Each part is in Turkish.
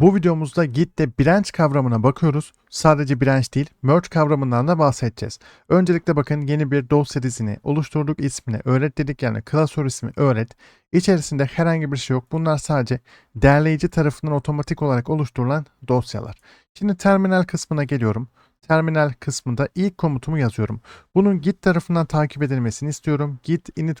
Bu videomuzda Git'te branch kavramına bakıyoruz. Sadece branch değil, merge kavramından da bahsedeceğiz. Öncelikle bakın yeni bir dosya dizini oluşturduk. ismini öğret dedik yani klasör ismi öğret. İçerisinde herhangi bir şey yok. Bunlar sadece derleyici tarafından otomatik olarak oluşturulan dosyalar. Şimdi terminal kısmına geliyorum. Terminal kısmında ilk komutumu yazıyorum. Bunun git tarafından takip edilmesini istiyorum. Git init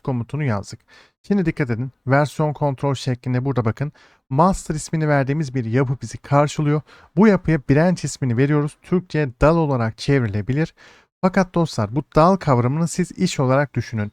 komutunu yazdık. Şimdi dikkat edin. Versiyon kontrol şeklinde burada bakın. Master ismini verdiğimiz bir yapı bizi karşılıyor. Bu yapıya branch ismini veriyoruz. Türkçe dal olarak çevrilebilir. Fakat dostlar bu dal kavramını siz iş olarak düşünün.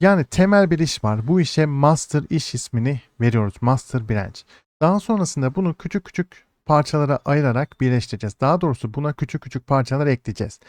Yani temel bir iş var. Bu işe master iş ismini veriyoruz. Master branch. Daha sonrasında bunu küçük küçük parçalara ayırarak birleştireceğiz. Daha doğrusu buna küçük küçük parçalar ekleyeceğiz.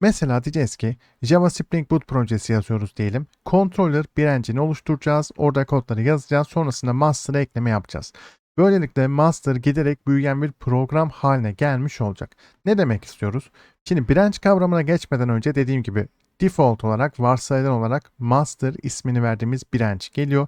Mesela diyeceğiz ki Java Spring Boot projesi yazıyoruz diyelim. Controller branch'ini oluşturacağız. Orada kodları yazacağız. Sonrasında master'a ekleme yapacağız. Böylelikle master giderek büyüyen bir program haline gelmiş olacak. Ne demek istiyoruz? Şimdi branch kavramına geçmeden önce dediğim gibi default olarak varsayılan olarak master ismini verdiğimiz branch geliyor.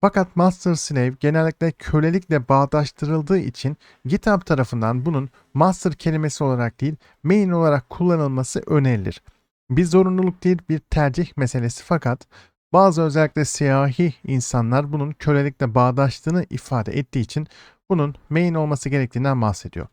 Fakat master slave genellikle kölelikle bağdaştırıldığı için GitHub tarafından bunun master kelimesi olarak değil main olarak kullanılması önerilir. Bir zorunluluk değil bir tercih meselesi fakat bazı özellikle siyahi insanlar bunun kölelikle bağdaştığını ifade ettiği için bunun main olması gerektiğinden bahsediyor.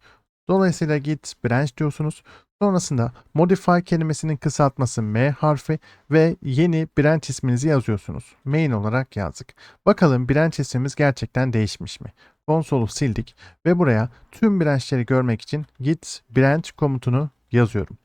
Dolayısıyla git branch diyorsunuz. Sonrasında modify kelimesinin kısaltması M harfi ve yeni branch isminizi yazıyorsunuz. Main olarak yazdık. Bakalım branch ismimiz gerçekten değişmiş mi? Konsolu sildik ve buraya tüm branchleri görmek için git branch komutunu yazıyorum.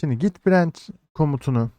Şimdi git branch komutunu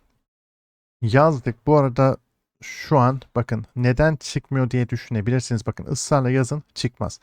yazdık. Bu arada şu an bakın neden çıkmıyor diye düşünebilirsiniz. Bakın ısrarla yazın çıkmaz.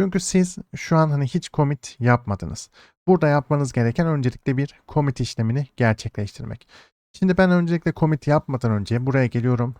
Çünkü siz şu an hani hiç commit yapmadınız. Burada yapmanız gereken öncelikle bir commit işlemini gerçekleştirmek. Şimdi ben öncelikle commit yapmadan önce buraya geliyorum.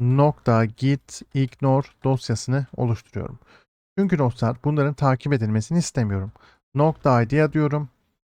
Nokta git ignore dosyasını oluşturuyorum. Çünkü dostlar bunların takip edilmesini istemiyorum. Nokta id diyorum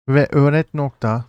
ve öğret nokta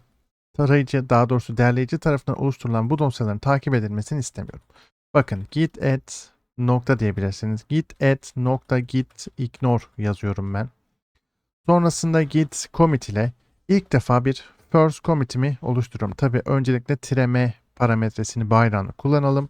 tarayıcı daha doğrusu derleyici tarafından oluşturulan bu dosyaların takip edilmesini istemiyorum. Bakın git add nokta diyebilirsiniz. Git add nokta git ignore yazıyorum ben. Sonrasında git commit ile ilk defa bir first commit'imi oluşturuyorum. Tabi öncelikle tireme parametresini bayrağını kullanalım.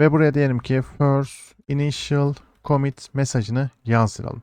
Ve buraya diyelim ki first initial commit mesajını yazdıralım.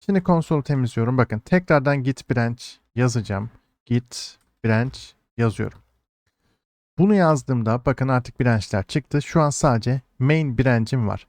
Şimdi konsolu temizliyorum. Bakın tekrardan git branch yazacağım. Git branch yazıyorum. Bunu yazdığımda bakın artık branchler çıktı. Şu an sadece main branch'im var.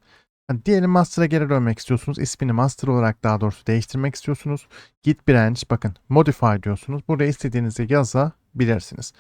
Yani diyelim master'a geri dönmek istiyorsunuz. İsmini master olarak daha doğrusu değiştirmek istiyorsunuz. Git branch bakın modify diyorsunuz. Buraya istediğinizi yazabilirsiniz.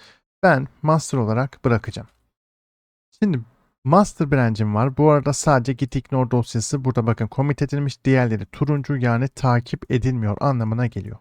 Ben master olarak bırakacağım. Şimdi master branch'im var. Bu arada sadece git ignore dosyası burada bakın commit edilmiş. Diğerleri turuncu yani takip edilmiyor anlamına geliyor.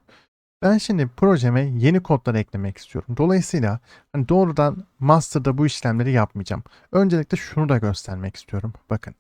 Ben şimdi projeme yeni kodlar eklemek istiyorum. Dolayısıyla hani doğrudan master'da bu işlemleri yapmayacağım. Öncelikle şunu da göstermek istiyorum. Bakın.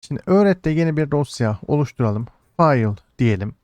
Şimdi öğrette yeni bir dosya oluşturalım. File diyelim.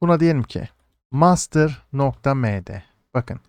Buna diyelim ki master.md. Bakın.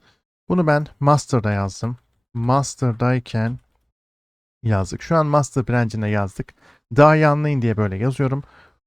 Bunu ben master'da yazdım. Master'dayken yazdık. Şu an master branch'ine yazdık. Daha iyi anlayın diye böyle yazıyorum.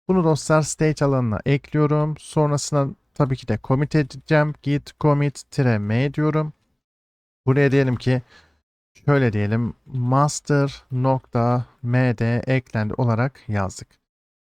Bunu dostlar stage alanına ekliyorum. Sonrasında tabii ki de commit edeceğim. Git commit m diyorum. Buraya diyelim ki şöyle diyelim master.md eklendi olarak yazdık.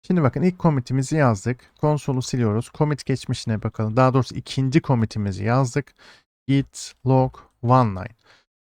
Şimdi bakın ilk commit'imizi yazdık. Konsolu siliyoruz. Commit geçmişine bakalım. Daha doğrusu ikinci commit'imizi yazdık. Git log one line.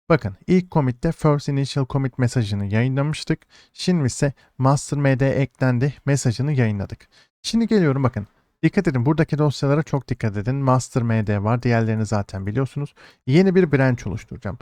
Bakın ilk commit'te first initial commit mesajını yayınlamıştık. Şimdi ise master md eklendi mesajını yayınladık. Şimdi geliyorum bakın. Dikkat edin buradaki dosyalara çok dikkat edin. Master MD var. Diğerlerini zaten biliyorsunuz. Yeni bir branch oluşturacağım.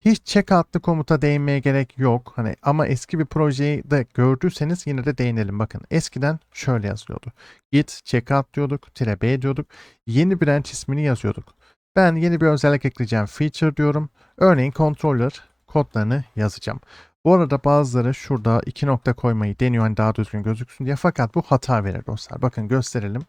Hiç check adlı komuta değinmeye gerek yok. Hani ama eski bir projeyi de gördüyseniz yine de değinelim. Bakın eskiden şöyle yazılıyordu. Git checkout diyorduk, tire B diyorduk. Yeni branch ismini yazıyorduk. Ben yeni bir özellik ekleyeceğim. Feature diyorum. Örneğin controller kodlarını yazacağım. Bu arada bazıları şurada iki nokta koymayı deniyor hani daha düzgün gözüksün diye fakat bu hata verir dostlar. Bakın gösterelim.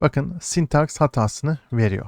Bakın syntax hatasını veriyor.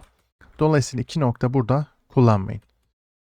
Dolayısıyla iki nokta burada kullanmayın.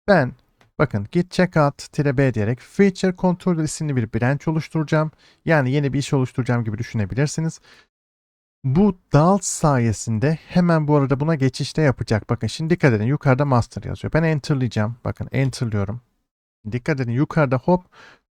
Ben bakın git checkout-b diyerek feature controller isimli bir branch oluşturacağım. Yani yeni bir iş oluşturacağım gibi düşünebilirsiniz. Bu dal sayesinde hemen bu arada buna geçişte yapacak. Bakın şimdi dikkat edin yukarıda master yazıyor. Ben enter'layacağım. Bakın enter'lıyorum. Dikkat edin yukarıda hop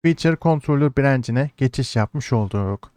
feature controller branch'ine geçiş yapmış olduk.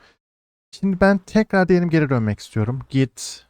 Şimdi ben tekrar diyelim geri dönmek istiyorum. Git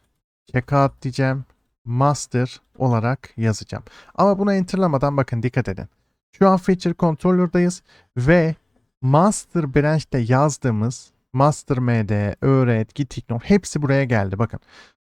checkout diyeceğim. Master olarak yazacağım. Ama buna enter'lamadan bakın dikkat edin. Şu an feature controller'dayız ve master branch'te yazdığımız master md, öğret, git ignore hepsi buraya geldi. Bakın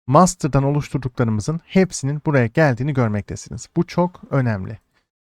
master'dan oluşturduklarımızın hepsinin buraya geldiğini görmektesiniz. Bu çok önemli.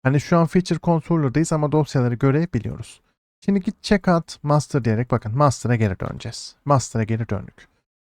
Hani şu an feature controller'dayız ama dosyaları görebiliyoruz. Şimdi git checkout master diyerek bakın master'a geri döneceğiz. Master'a geri döndük.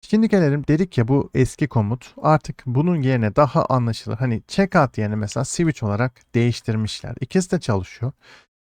Şimdi gelelim dedik ya bu eski komut artık bunun yerine daha anlaşılır. Hani checkout yerine mesela switch olarak değiştirmişler. İkisi de çalışıyor.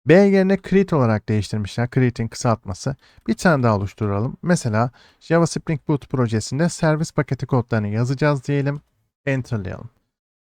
B yerine create olarak değiştirmişler. Create'in kısaltması. Bir tane daha oluşturalım. Mesela Java Spring Boot projesinde servis paketi kodlarını yazacağız diyelim. Enter'layalım.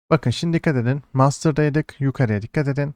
Bakın şimdi dikkat edin. Master'daydık. Yukarıya dikkat edin.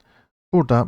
Burada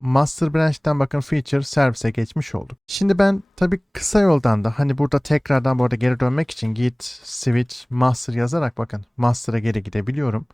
Master Branch'ten bakın feature servise geçmiş olduk. Şimdi ben tabii kısa yoldan da hani burada tekrardan bu arada geri dönmek için git switch master yazarak bakın master'a geri gidebiliyorum.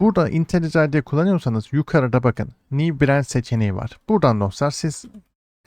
Burada IntelliJ kullanıyorsanız yukarıda bakın New Branch seçeneği var. Buradan dostlar siz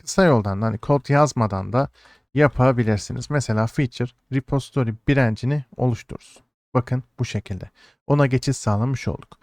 kısa yoldan hani kod yazmadan da yapabilirsiniz. Mesela feature repository branch'ini oluştururuz. Bakın bu şekilde. Ona geçiş sağlamış olduk.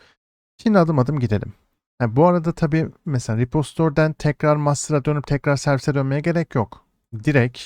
Şimdi adım adım gidelim. Ha, bu arada tabii mesela repository'den tekrar master'a dönüp tekrar servise dönmeye gerek yok. Direkt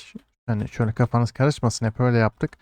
hani şöyle kafanız karışmasın hep öyle yaptık.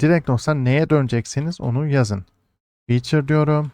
Direkt olsa neye dönecekseniz onu yazın. Feature diyorum.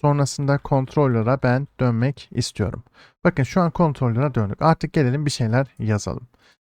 Sonrasında controller'a ben dönmek istiyorum. Bakın şu an controller'a döndük. Artık gelelim bir şeyler yazalım.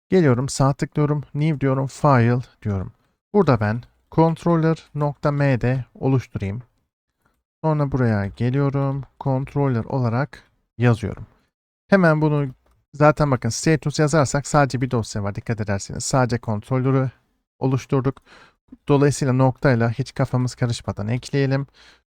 Geliyorum sağ tıklıyorum. New diyorum. File diyorum. Burada ben controller.md oluşturayım. Sonra buraya geliyorum. Controller olarak yazıyorum. Hemen bunu zaten bakın status yazarsak sadece bir dosya var dikkat ederseniz. Sadece controller'ı oluşturduk. Dolayısıyla noktayla hiç kafamız karışmadan ekleyelim.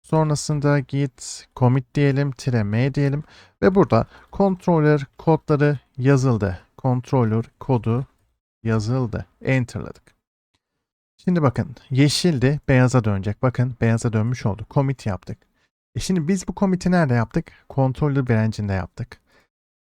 Sonrasında git commit diyelim, tire m diyelim ve burada controller kodları yazıldı. Controller kodu yazıldı. Enter'ladık. Şimdi bakın yeşildi beyaza dönecek. Bakın beyaza dönmüş oldu. Commit yaptık. E şimdi biz bu commit'i nerede yaptık? Controller branch'inde yaptık.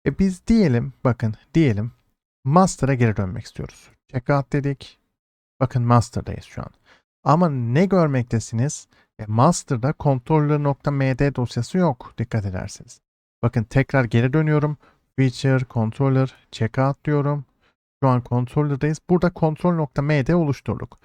E biz diyelim bakın diyelim master'a geri dönmek istiyoruz. Checkout dedik. Bakın master'dayız şu an. Ama ne görmektesiniz? E, master'da controller.md dosyası yok dikkat ederseniz. Bakın tekrar geri dönüyorum. Feature, controller, checkout diyorum. Şu an controller'dayız. Burada control.md oluşturduk.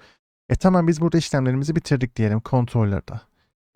E tamam biz burada işlemlerimizi bitirdik diyelim controller'da.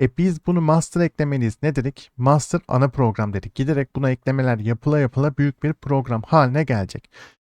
E biz bunu master eklemeliyiz. Ne dedik? Master ana program dedik. Giderek buna eklemeler yapıla yapıla büyük bir program haline gelecek.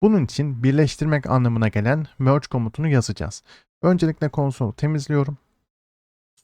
Bunun için birleştirmek anlamına gelen merge komutunu yazacağız. Öncelikle konsolu temizliyorum.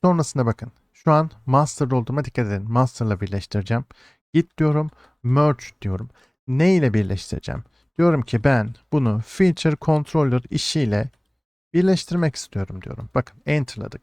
Sonrasında bakın. Şu an master olduğuma dikkat edin. Master'la birleştireceğim. Git diyorum. Merge diyorum. Ne ile birleştireceğim? Diyorum ki ben bunu feature controller işiyle birleştirmek istiyorum diyorum. Bakın enter'ladık.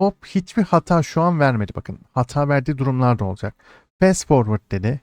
Hop hiçbir hata şu an vermedi. Bakın hata verdiği durumlar da olacak. Fast forward dedi.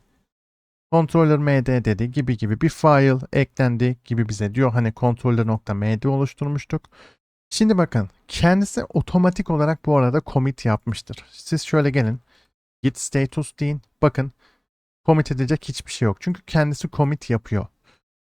Controller md dedi gibi gibi bir file eklendi gibi bize diyor. Hani controller.md oluşturmuştuk. Şimdi bakın kendisi otomatik olarak bu arada commit yapmıştır. Siz şöyle gelin. Git status deyin. Bakın commit edecek hiçbir şey yok. Çünkü kendisi commit yapıyor.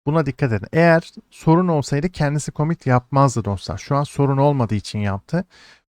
Buna dikkat edin. Eğer sorun olsaydı kendisi commit yapmazdı dostlar. Şu an sorun olmadığı için yaptı.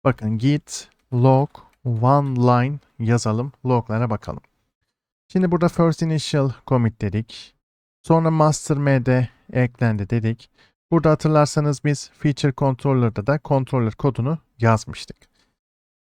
Bakın git log one line yazalım. Loglara bakalım. Şimdi burada first initial commit dedik. Sonra master md eklendi dedik. Burada hatırlarsanız biz feature controller'da da controller kodunu yazmıştık.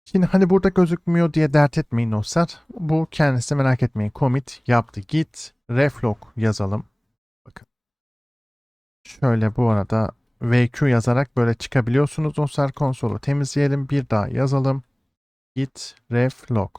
Şimdi hani burada gözükmüyor diye dert etmeyin dostlar. Bu kendisi merak etmeyin. Commit yaptı. Git reflog yazalım. Şöyle bu arada VQ yazarak böyle çıkabiliyorsunuz dostlar. Konsolu temizleyelim. Bir daha yazalım. Git reflog.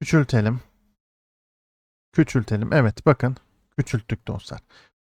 Küçültelim. Küçültelim. Evet bakın. Küçülttük dostlar.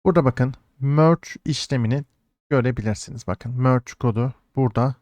Burada bakın merge işlemini görebilirsiniz. Bakın merge kodu burada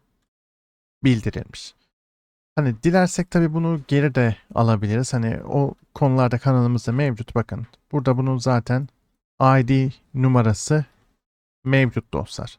bildirilmiş. Hani dilersek tabii bunu geri de alabiliriz. Hani o konularda kanalımızda mevcut. Bakın burada bunun zaten ID numarası mevcut dostlar.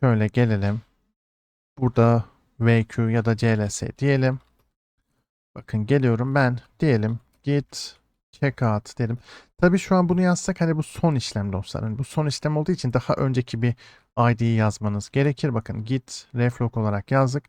Şöyle gelelim. Burada VQ ya da CLS diyelim. Bakın geliyorum ben diyelim git checkout dedim. Tabii şu an bunu yazsak hani bu son işlem dostlar. Hani bu son işlem olduğu için daha önceki bir ID'yi yazmanız gerekir. Bakın git reflog olarak yazdık.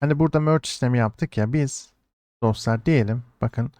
Hani burada merge işlemi yaptık ya biz dostlar diyelim bakın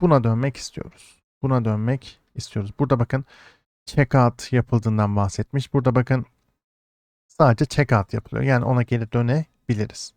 buna dönmek istiyoruz. Buna dönmek istiyoruz. Burada bakın checkout yapıldığından bahsetmiş. Burada bakın sadece checkout yapılıyor. Yani ona geri dönebiliriz.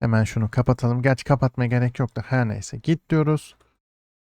Hemen şunu kapatalım. Gerçi kapatmaya gerek yok da her neyse. Git diyoruz.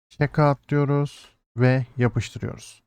Checkout diyoruz ve yapıştırıyoruz.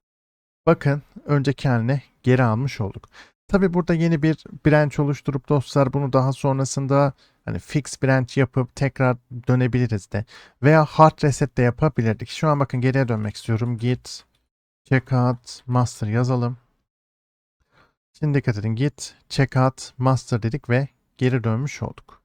Bakın önceki haline geri almış olduk. Tabi burada yeni bir branch oluşturup dostlar bunu daha sonrasında hani fix branch yapıp tekrar dönebiliriz de. Veya hard reset de yapabilirdik. Şu an bakın geriye dönmek istiyorum. Git checkout master yazalım. Şimdi dikkat edin. Git checkout master dedik ve geri dönmüş olduk.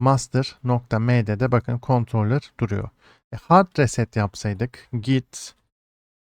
Master.m'de de bakın controller duruyor. E, hard reset yapsaydık git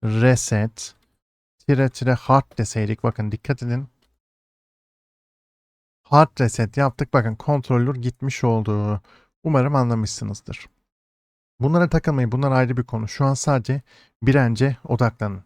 reset tire tire hard deseydik bakın dikkat edin. Hard reset yaptık bakın controller gitmiş oldu. Umarım anlamışsınızdır. Bunlara takılmayın bunlar ayrı bir konu. Şu an sadece birence odaklanın.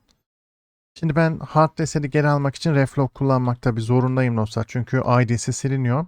Şimdi ben hard reset'i geri almak için reflog kullanmak tabi zorundayım dostlar. Çünkü ID'si siliniyor.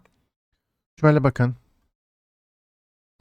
Şöyle bakın.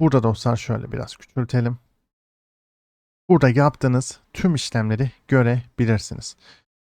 Burada dostlar şöyle biraz küçültelim. Burada yaptığınız tüm işlemleri görebilirsiniz.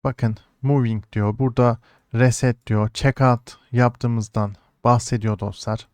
Bakın moving diyor. Burada reset diyor. Checkout yaptığımızdan bahsediyor dostlar.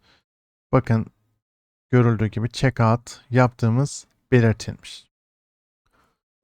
Bakın görüldüğü gibi checkout yaptığımız belirtilmiş.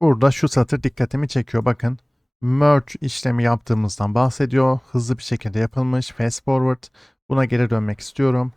Burada şu satır dikkatimi çekiyor. Bakın merge işlemi yaptığımızdan bahsediyor. Hızlı bir şekilde yapılmış. Fast forward. Buna geri dönmek istiyorum.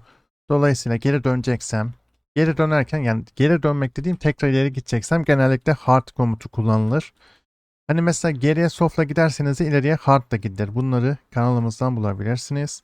Dolayısıyla geri döneceksem geri dönerken yani geri dönmek dediğim tekrar ileri gideceksem genellikle hard komutu kullanılır. Hani mesela geriye soft'la giderseniz de ileriye hard da gider. Bunları kanalımızdan bulabilirsiniz.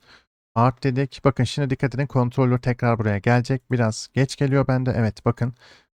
Hard dedik. Bakın şimdi dikkat edin kontrolör tekrar buraya gelecek. Biraz geç geliyor bende. Evet bakın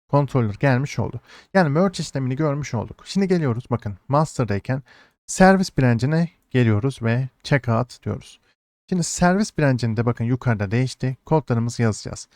kontrolör gelmiş oldu. Yani merge işlemini görmüş olduk. Şimdi geliyoruz bakın master'dayken servis branch'ine geliyoruz ve checkout diyoruz. Şimdi servis branch'inde bakın yukarıda değişti. Kodlarımızı yazacağız.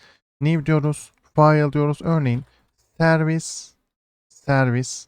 New diyoruz. File diyoruz. Örneğin servis servis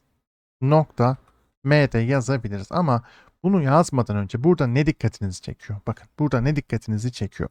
nokta m'de yazabiliriz. Ama bunu yazmadan önce burada ne dikkatinizi çekiyor? Bakın burada ne dikkatinizi çekiyor?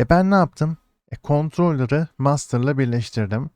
E ben ne yaptım? E controller'ı master'la birleştirdim.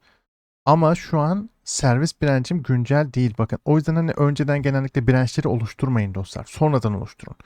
Ama şu an servis branch'im güncel değil bakın. O yüzden hani önceden genellikle branch'leri oluşturmayın dostlar. Sonradan oluşturun.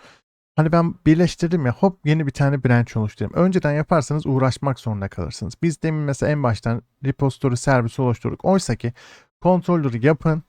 Hani ben birleştirdim ya hop yeni bir tane branch oluşturayım. Önceden yaparsanız uğraşmak zorunda kalırsınız. Biz demin mesela en baştan repository servisi oluşturduk. Oysa ki controller'ı yapın.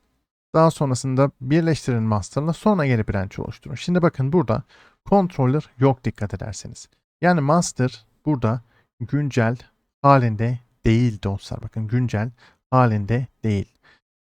Daha sonrasında birleştirin master'la sonra yeni branch oluşturun. Şimdi bakın burada controller yok dikkat ederseniz. Yani master burada güncel halinde değil dostlar. Bakın güncel halinde değil.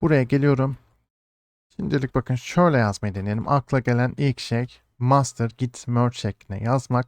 Buraya geliyorum. Şimdilik bakın şöyle yazmayı deneyelim. Akla gelen ilk şey master git merge şeklinde yazmak.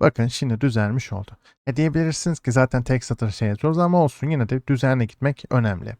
Bakın şimdi düzelmiş oldu. E diyebilirsiniz ki zaten tek satır şey yazıyoruz ama olsun yine de düzenli gitmek önemli.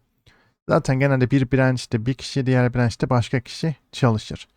Zaten genelde bir branch'te bir kişi diğer branch'te başka kişi çalışır.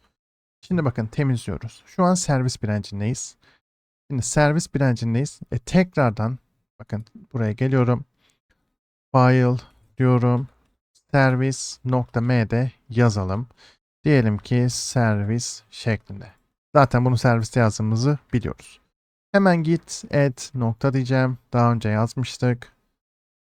Şimdi bakın temizliyoruz. Şu an servis branch'indeyiz. Şimdi servis branch'indeyiz. E tekrardan bakın buraya geliyorum. File diyorum. Servis.m'de yazalım. Diyelim ki servis şeklinde. Zaten bunu serviste yazdığımızı biliyoruz. Hemen git add nokta diyeceğim. Daha önce yazmıştık.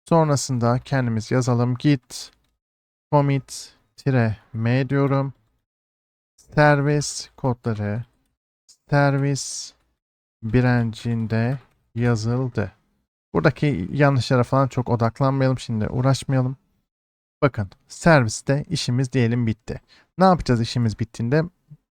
Sonrasında kendimiz yazalım. Git commit tire m diyorum. Servis kodları servis branch'inde yazıldı. Buradaki yanlışlara falan çok odaklanmayalım şimdi uğraşmayalım. Bakın serviste işimiz diyelim bitti. Ne yapacağız işimiz bittiğinde?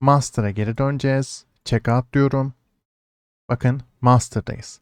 Master'a geri döneceğiz. Checkout diyorum. Bakın master'dayız.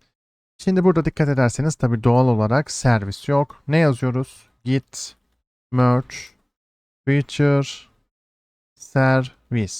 Şimdi burada dikkat ederseniz tabi doğal olarak servis yok. Ne yazıyoruz? Git merge feature service.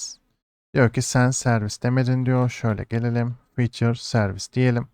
Diyor ki sen servis demedin diyor. Şöyle gelelim. Feature service diyelim.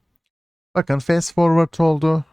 Bakın fast forward oldu.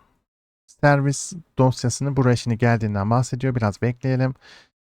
Servis dosyasını buraya şimdi geldiğinden bahsediyor. Biraz bekleyelim.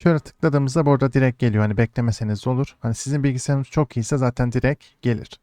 Şöyle tıkladığımızda burada direkt geliyor. Hani beklemeseniz olur. Hani sizin bilgisayarınız çok iyiyse zaten direkt gelir.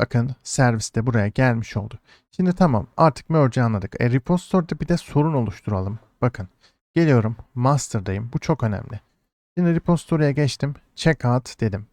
Bakın servis de buraya gelmiş oldu. Şimdi tamam artık merge'i anladık. E, repository'de bir de sorun oluşturalım. Bakın geliyorum master'dayım. Bu çok önemli. Şimdi repository'e geçtim. Checkout dedim.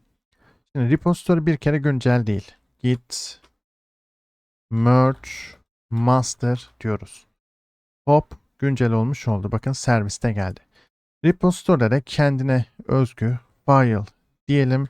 Şimdi repository bir kere güncel değil. Git merge master diyoruz. Hop güncel olmuş oldu. Bakın serviste geldi. Repository'de de kendine özgü file diyelim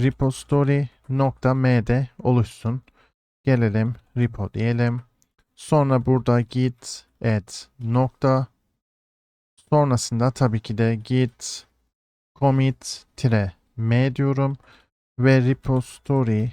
repository.md oluşsun. Gelelim repo diyelim. Sonra burada git add nokta. Sonrasında tabii ki de git commit tire m diyorum ve repository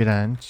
branch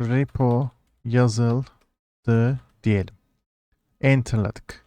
repo yazıldı diyelim. Enter'ladık.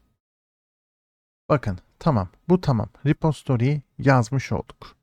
Bakın tamam bu tamam. Repository'yi yazmış olduk.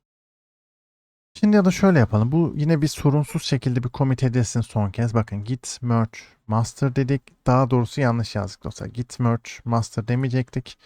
Şimdi ya da şöyle yapalım. Bu yine bir sorunsuz şekilde bir commit edilsin son kez. Bakın git merge master dedik. Daha doğrusu yanlış yazdık dostlar. Git merge master demeyecektik.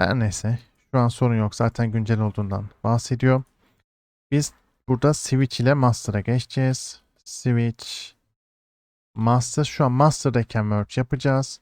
Her neyse. Şu an sorun yok. Zaten güncel olduğundan bahsediyor. Biz burada switch ile master'a geçeceğiz. Switch master. Şu an master'dayken merge yapacağız.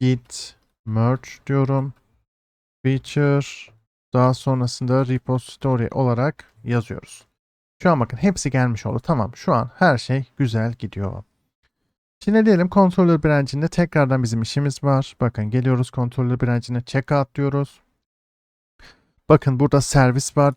Git merge diyorum. Feature daha sonrasında repository olarak yazıyoruz. Şu an bakın hepsi gelmiş oldu. Tamam şu an her şey güzel gidiyor. Şimdi diyelim controller branch'inde tekrardan bizim işimiz var. Bakın geliyoruz controller branch'ine checkout diyoruz. Bakın burada servis var.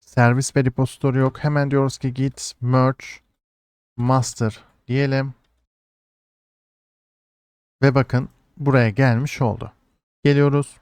Servis ve repository yok. Hemen diyoruz ki git merge master diyelim. Ve bakın buraya gelmiş oldu. Geliyoruz.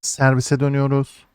Servise dönüyoruz.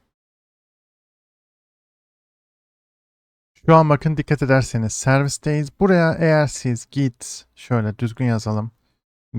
Şu an bakın dikkat ederseniz servisteyiz. Buraya eğer siz git şöyle düzgün yazalım.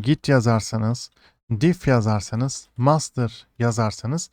Git yazarsanız, diff yazarsanız, master yazarsanız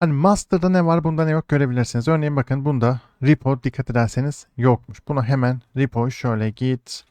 hani master'da ne var bunda ne yok görebilirsiniz. Örneğin bakın bunda repo dikkat ederseniz yokmuş. Buna hemen repo şöyle git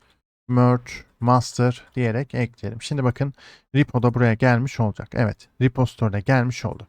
merge master diyerek ekleyelim. Şimdi bakın repo da buraya gelmiş olacak. Evet repository'de gelmiş oldu.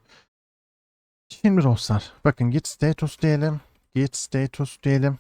Şimdi dostlar bakın git status diyelim. Git status diyelim.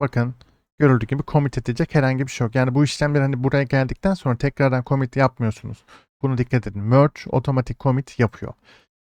Bakın görüldüğü gibi commit edilecek herhangi bir şey yok. Yani bu işlemler hani buraya geldikten sonra tekrardan commit yapmıyorsunuz. Bunu dikkat edin. Merge otomatik commit yapıyor.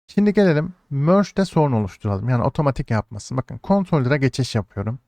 Şimdi gelelim merge'de sorun oluşturalım. Yani otomatik yapmasın. Bakın controller'a geçiş yapıyorum.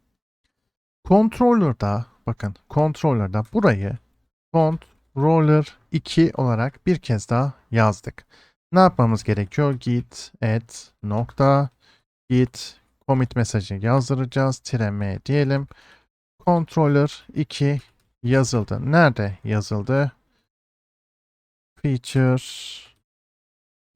Controller'da bakın controller'da burayı controller 2 olarak bir kez daha yazdık. Ne yapmamız gerekiyor? Git add nokta git commit mesajı yazdıracağız. Tire m diyelim. Controller 2 yazıldı. Nerede yazıldı? Feature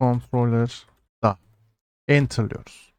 controller da enter'lıyoruz.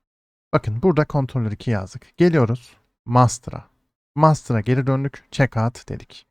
Bakın burada controller 2 yazdık. Geliyoruz master'a. Master'a geri döndük. Checkout dedik.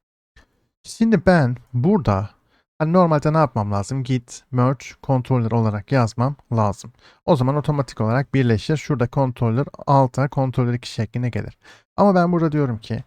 Şimdi ben burada hani normalde ne yapmam lazım? Git merge controller olarak yazmam lazım. O zaman otomatik olarak birleşir. Şurada controller alta controller 2 şeklinde gelir. Ama ben burada diyorum ki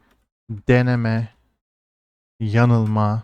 deneme yanılma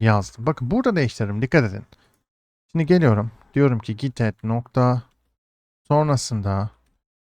yazdım. Bakın burada değiştiririm. Dikkat edin. Şimdi geliyorum. Diyorum ki git add nokta sonrasında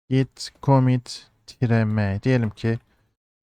git commit tire m diyelim ki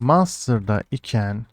master'da iken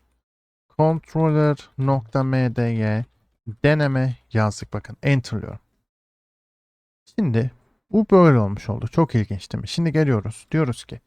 controller.mdy deneme yazdık bakın enter'lıyorum. Şimdi bu böyle olmuş oldu. Çok ilginç değil mi? Şimdi geliyoruz. Diyoruz ki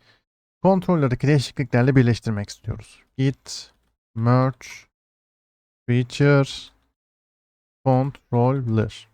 kontrollerdeki değişikliklerle birleştirmek istiyoruz. Git merge feature controller.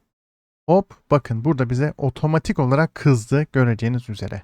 Hop bakın burada bize otomatik olarak kızdı göreceğiniz üzere.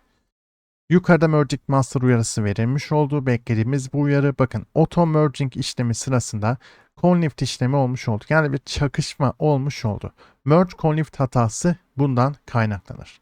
Yukarıda merging master uyarısı verilmiş oldu. Beklediğimiz bu uyarı bakın auto merging işlemi sırasında conlift işlemi olmuş oldu. Yani bir çakışma olmuş oldu. Merge conlift hatası bundan kaynaklanır.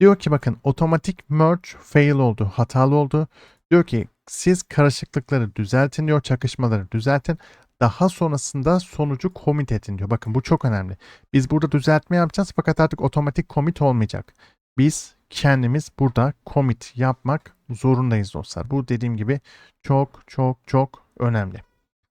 Diyor ki bakın otomatik merge fail oldu, hatalı oldu. Diyor ki siz karışıklıkları düzeltin diyor, çakışmaları düzeltin. Daha sonrasında sonucu commit edin diyor. Bakın bu çok önemli. Biz burada düzeltme yapacağız fakat artık otomatik commit olmayacak. Biz kendimiz burada commit yapmak zorundayız dostlar. Bu dediğim gibi çok çok çok önemli.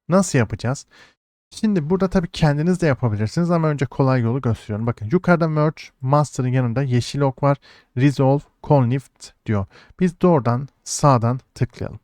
Nasıl yapacağız? Şimdi burada tabii kendiniz de yapabilirsiniz ama önce kolay yolu gösteriyorum. Bakın yukarıda merge master'ın yanında yeşil ok var. Resolve conlift diyor. Biz doğrudan sağdan tıklayalım.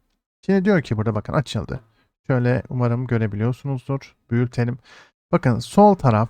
Şimdi diyor ki burada bakın açıldı. Şöyle umarım görebiliyorsunuzdur. Büyütelim. Bakın sol taraf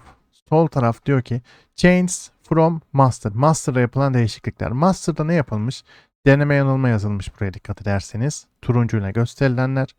sol taraf diyor ki change from master. Master'da yapılan değişiklikler. Master'da ne yapılmış? Deneme yanılma yazılmış buraya dikkat ederseniz. Turuncuyla gösterilenler.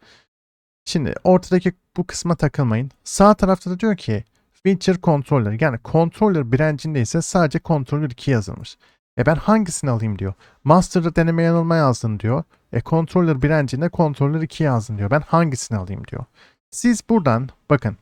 Şimdi ortadaki bu kısma takılmayın. Sağ tarafta da diyor ki feature controller yani controller branch'inde ise sadece controller 2 yazılmış. E ben hangisini alayım diyor. Master'da deneme yanılma yazdın diyor. E controller branch'inde controller 2 yazdın diyor. Ben hangisini alayım diyor. Siz buradan bakın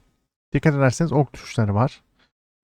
dikkat ederseniz ok tuşları var.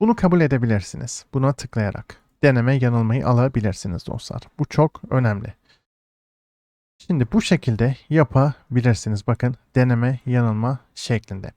Bunu kabul edebilirsiniz. Buna tıklayarak deneme yanılmayı alabilirsiniz dostlar. Bu çok önemli. Şimdi bu şekilde yapabilirsiniz. Bakın deneme yanılma şeklinde.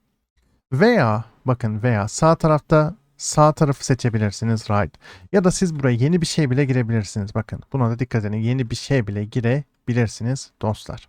Veya bakın veya sağ tarafta sağ tarafı seçebilirsiniz right. Ya da siz buraya yeni bir şey bile girebilirsiniz. Bakın buna da dikkat edin. Yeni bir şey bile girebilirsiniz dostlar.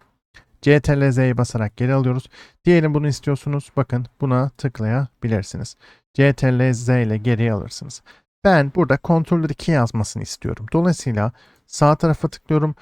CTRL Z'ye basarak geri alıyoruz. Diyelim bunu istiyorsunuz. Bakın buna tıklayabilirsiniz. CTRL Z ile geriye alırsınız. Ben burada Ctrl 2 yazmasını istiyorum. Dolayısıyla sağ tarafa tıklıyorum.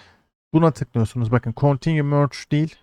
Buna tıklıyorsunuz. Bakın Continue Merge değil.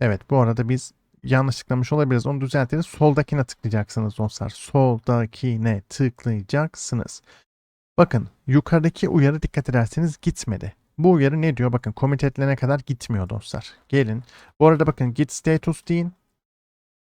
Evet bu arada biz yanlış tıklamış olabiliriz. Onu düzeltiriz. Soldakine tıklayacaksınız dostlar. Soldakine tıklayacaksınız. Bakın yukarıdaki uyarı dikkat ederseniz gitmedi. Bu uyarı ne diyor? Bakın commit kadar gitmiyor dostlar. Gelin. Bu arada bakın git status deyin.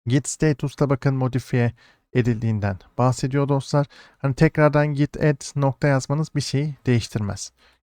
Git status'ta bakın modifiye edildiğinden bahsediyor dostlar. Hani tekrardan git add nokta yazmanız bir şey değiştirmez.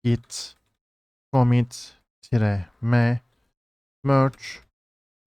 Git commit tire m merge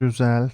düzel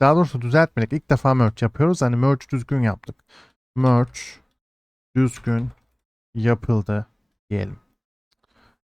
daha doğrusu düzeltmedik. İlk defa merge yapıyoruz. Hani merge düzgün yaptık. Merge düzgün yapıldı diyelim.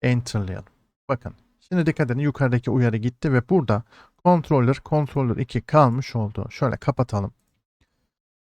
Enter'layalım. Bakın. Şimdi dikkat edin yukarıdaki uyarı gitti ve burada controller controller 2 kalmış oldu. Şöyle kapatalım.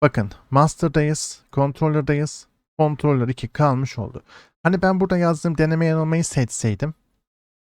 Bakın master'dayız, controller'dayız. Controller 2 kalmış oldu. Hani ben burada yazdığım deneme yanılmayı seçseydim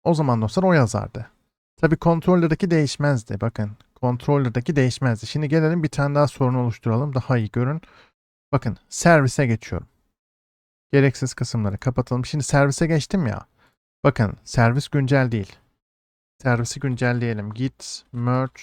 o zaman dostlar o yazardı. Tabi controller'daki değişmezdi. Bakın controller'daki değişmezdi. Şimdi gelelim bir tane daha sorun oluşturalım. Daha iyi görün. Bakın servise geçiyorum. Gereksiz kısımları kapatalım. Şimdi servise geçtim ya. Bakın servis güncel değil. Servisi güncelleyelim. Git merge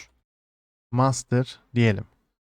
master diyelim.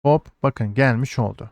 Hop bakın gelmiş oldu.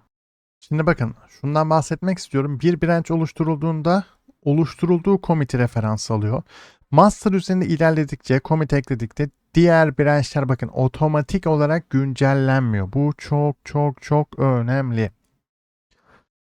Şimdi bakın şundan bahsetmek istiyorum. Bir branch oluşturulduğunda oluşturulduğu komiti referans alıyor. Master üzerinde ilerledikçe, commit ekledikçe diğer branchler bakın otomatik olarak güncellenmiyor. Bu çok çok çok önemli.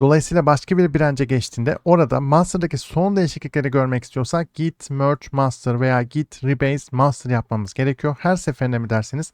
Dolayısıyla başka bir branch'e geçtiğinde orada master'daki son değişiklikleri görmek istiyorsak git merge master veya git rebase master yapmamız gerekiyor. Her seferinde mi derseniz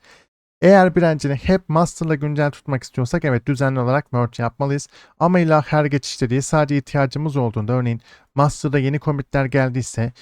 eğer branch'ini hep master'la güncel tutmak istiyorsak evet düzenli olarak merge yapmalıyız. Ama illa her geçişte değil sadece ihtiyacımız olduğunda örneğin master'da yeni commitler geldiyse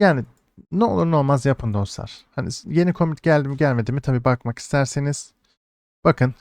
yani ne olur ne olmaz yapın dostlar. Hani yeni commit geldi mi gelmedi mi tabi bakmak isterseniz bakın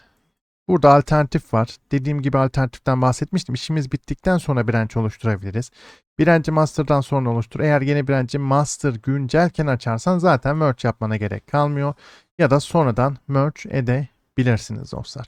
burada alternatif var. Dediğim gibi alternatiften bahsetmiştim. İşimiz bittikten sonra branch oluşturabiliriz. Branch'i master'dan sonra oluştur. Eğer yeni branch'i master güncelken açarsan zaten merge yapmana gerek kalmıyor. Ya da sonradan merge edebilirsiniz dostlar.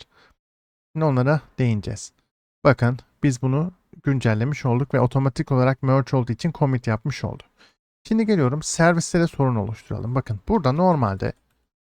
Şimdi onlara değineceğiz. Bakın biz bunu güncellemiş olduk ve otomatik olarak merge olduğu için commit yapmış oldu. Şimdi geliyorum servislere sorun oluşturalım. Bakın burada normalde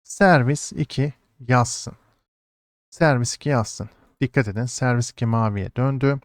servis 2 yazsın. Servis 2 yazsın. Dikkat edin servis 2 maviye döndü.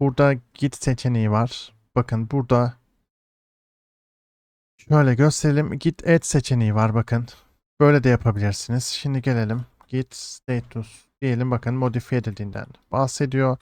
Burada git seçeneği var. Bakın burada şöyle gösterelim. Git add seçeneği var bakın. Böyle de yapabilirsiniz. Şimdi gelelim. Git status diyelim bakın modifiye edildiğinden bahsediyor.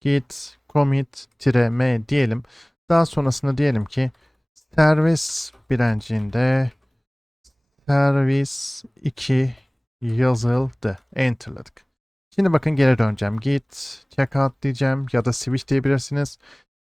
Git commit-m diyelim. Daha sonrasında diyelim ki servis branch'inde servis 2 yazıldı. Enter'ladık. Şimdi bakın geri döneceğim. Git checkout diyeceğim ya da switch diyebilirsiniz.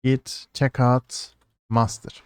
Git checkout master.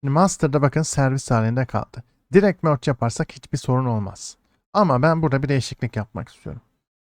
Şimdi master'da bakın servis halinde kaldı. Direkt merge yaparsak hiçbir sorun olmaz. Ama ben burada bir değişiklik yapmak istiyorum.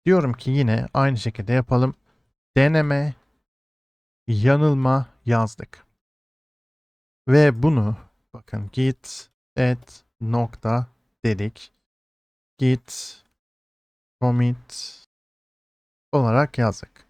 Diyorum ki yine aynı şekilde yapalım. Deneme yanılma yazdık. Ve bunu bakın git add nokta dedik. Git commit olarak yazdık.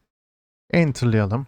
Enter'layalım.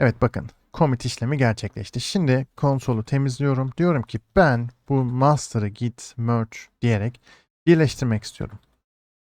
Evet bakın commit işlemi gerçekleşti. Şimdi konsolu temizliyorum. Diyorum ki ben bu master'ı git merge diyerek birleştirmek istiyorum.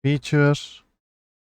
Feature,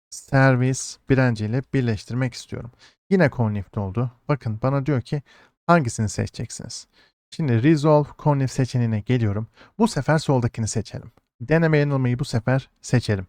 servis, birinci ile birleştirmek istiyorum. Yine Conlift oldu. Bakın bana diyor ki hangisini seçeceksiniz? Şimdi Resolve Conlift seçeneğine geliyorum. Bu sefer soldakini seçelim. Deneme yanılmayı bu sefer seçelim.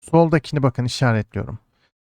Soldakini bakın işaretliyorum.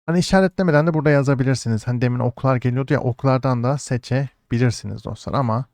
Hani işaretlemeden de burada yazabilirsiniz. Hani demin oklar geliyordu ya oklardan da seçebilirsiniz dostlar ama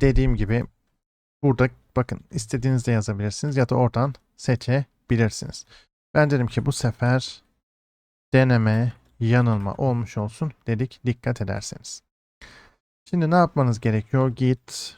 dediğim gibi burada bakın istediğinizde yazabilirsiniz ya da oradan seçebilirsiniz. Ben dedim ki bu sefer deneme yanılma olmuş olsun dedik dikkat ederseniz. Şimdi ne yapmanız gerekiyor? Git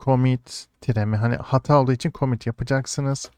commit tiremi hani hata olduğu için commit yapacaksınız.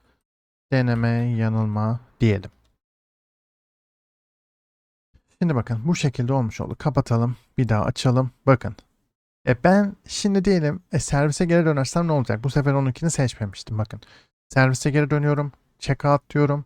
Deneme yanılma diyelim. Şimdi bakın bu şekilde olmuş oldu. Kapatalım. Bir daha açalım. Bakın. E ben şimdi diyelim e, servise geri dönersem ne olacak? Bu sefer onunkini seçmemiştim. Bakın. Servise geri dönüyorum. Checkout diyorum.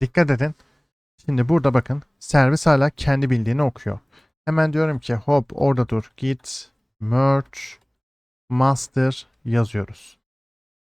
Dikkat edin. Şimdi burada bakın. Servis hala kendi bildiğini okuyor. Hemen diyorum ki hop orada dur. Git merge master yazıyoruz.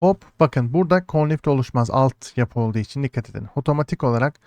Hop bakın burada conlift oluşmaz alt yapı olduğu için dikkat edin. Otomatik olarak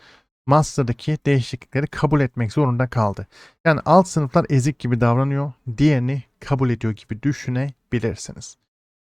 master'daki değişiklikleri kabul etmek zorunda kaldı. Yani alt sınıflar ezik gibi davranıyor, diğerini kabul ediyor gibi düşünebilirsiniz.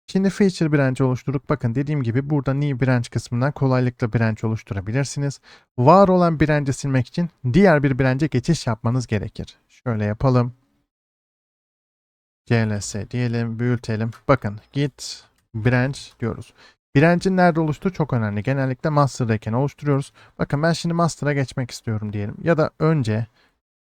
Şimdi feature branch oluşturduk. Bakın dediğim gibi burada new branch kısmından kolaylıkla branch oluşturabilirsiniz. Var olan branch'i silmek için diğer bir branch'e geçiş yapmanız gerekir. Şöyle yapalım. CLS diyelim, büyütelim. Bakın git branch diyoruz. Branch'in nerede oluştuğu çok önemli. Genellikle master'dayken oluşturuyoruz. Bakın ben şimdi master'a geçmek istiyorum diyelim. Ya da önce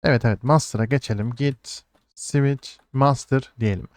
evet evet master'a geçelim. Git switch master diyelim.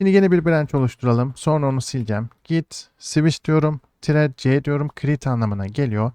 Şimdi yeni bir branch oluşturalım. Sonra onu sileceğim. Git switch diyorum. Tire c diyorum. Create anlamına geliyor.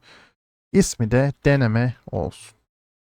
İsmi de deneme olsun.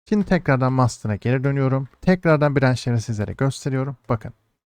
Şimdi tekrardan master'a geri dönüyorum. Tekrardan branchleri sizlere gösteriyorum. Bakın.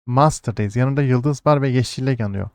Master'dayız. Yanında yıldız var ve yeşille yanıyor.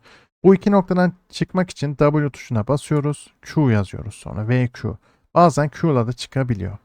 Bu iki noktadan çıkmak için W tuşuna basıyoruz. Q yazıyoruz sonra VQ. Bazen Q'la da çıkabiliyor.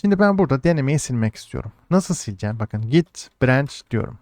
Şimdi ben burada denemeyi silmek istiyorum. Nasıl sileceğim? Bakın git branch diyorum.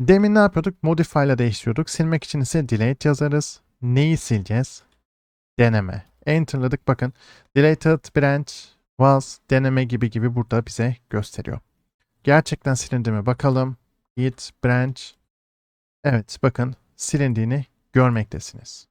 Demin ne yapıyorduk? Modify ile değiştiriyorduk. Silmek için ise delete yazarız. Neyi sileceğiz? Deneme. Enter'ladık bakın. Deleted branch was deneme gibi gibi burada bize gösteriyor. Gerçekten silindi mi bakalım. Git branch. Evet bakın silindiğini görmektesiniz.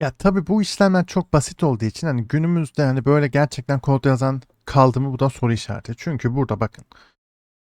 Ya tabii bu işlemler çok basit olduğu için hani günümüzde hani böyle gerçekten kod yazan kaldı mı bu da soru işareti. Çünkü burada bakın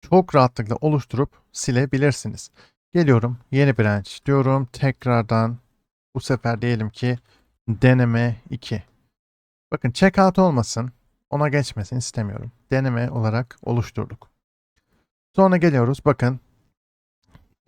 çok rahatlıkla oluşturup silebilirsiniz. Geliyorum yeni branch diyorum tekrardan bu sefer diyelim ki deneme 2. Bakın checkout olmasın ona geçmesin istemiyorum. Deneme olarak oluşturduk. Sonra geliyoruz bakın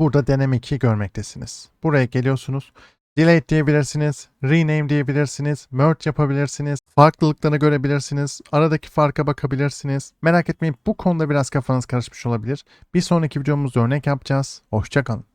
Burada deneme 2 görmektesiniz. Buraya geliyorsunuz. Delete diyebilirsiniz, rename diyebilirsiniz, merge yapabilirsiniz, farklılıklarını görebilirsiniz, aradaki farka bakabilirsiniz. Merak etmeyin bu konuda biraz kafanız karışmış olabilir. Bir sonraki videomuzda örnek yapacağız. Hoşçakalın.